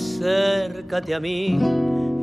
acércate a mí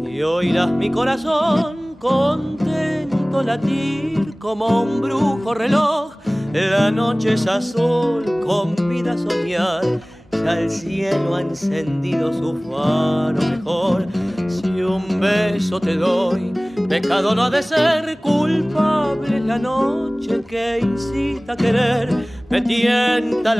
y oirás mi corazón contento latir como un brujo reloj. La noche es azul, con vida soñar, ya el cielo ha encendido su faro mejor. Si un beso te doy, pecado no ha de ser culpable la noche que incita a querer. Me tienta el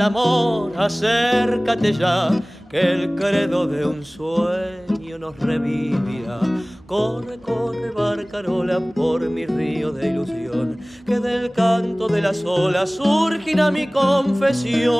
amor, acércate ya que el credo de un sueño nos revivía. Corre, corre, barcarola por mi río de ilusión, que del canto de las olas surgirá mi confesión.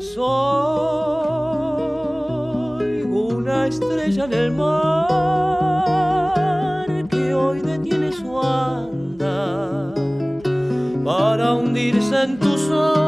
Soy una estrella en el mar que hoy detiene su andar para hundirse en tus ojos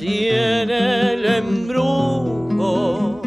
y en el embrujo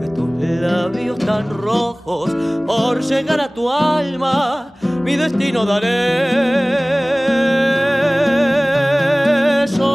de tus labios tan rojos por llegar a tu alma mi destino daré. Soy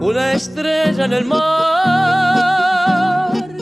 una estrella en el mar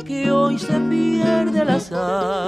que hoy se pierde al azar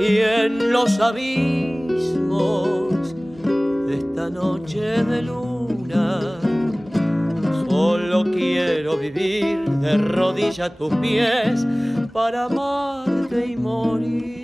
y en los abismos de esta noche de luna. Solo quiero vivir de rodilla a tus pies para amarte y morir.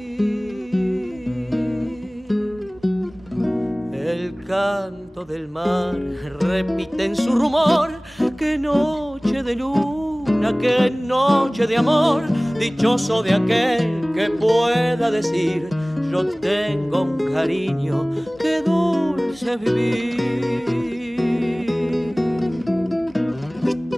El canto del mar repite en su rumor que noche de luna, que noche de amor, dichoso de aquel que pueda decir, yo tengo un cariño, que dulce vivir.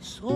Soy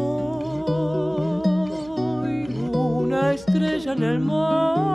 una estrella en el mar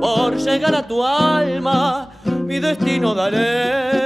por llegar a tu alma mi destino daré.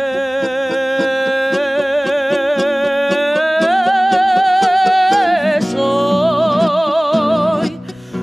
Soy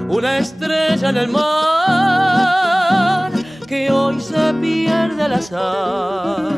una estrella en el mar que hoy se pierde al azar,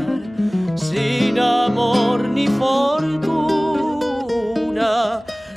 sin amor ni fortuna,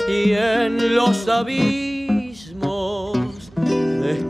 y en los abismos de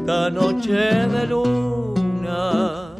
esta noche de luna.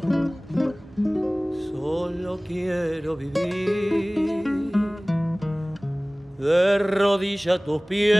Solo quiero vivir de rodilla a tus pies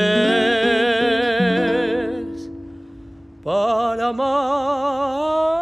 para amar.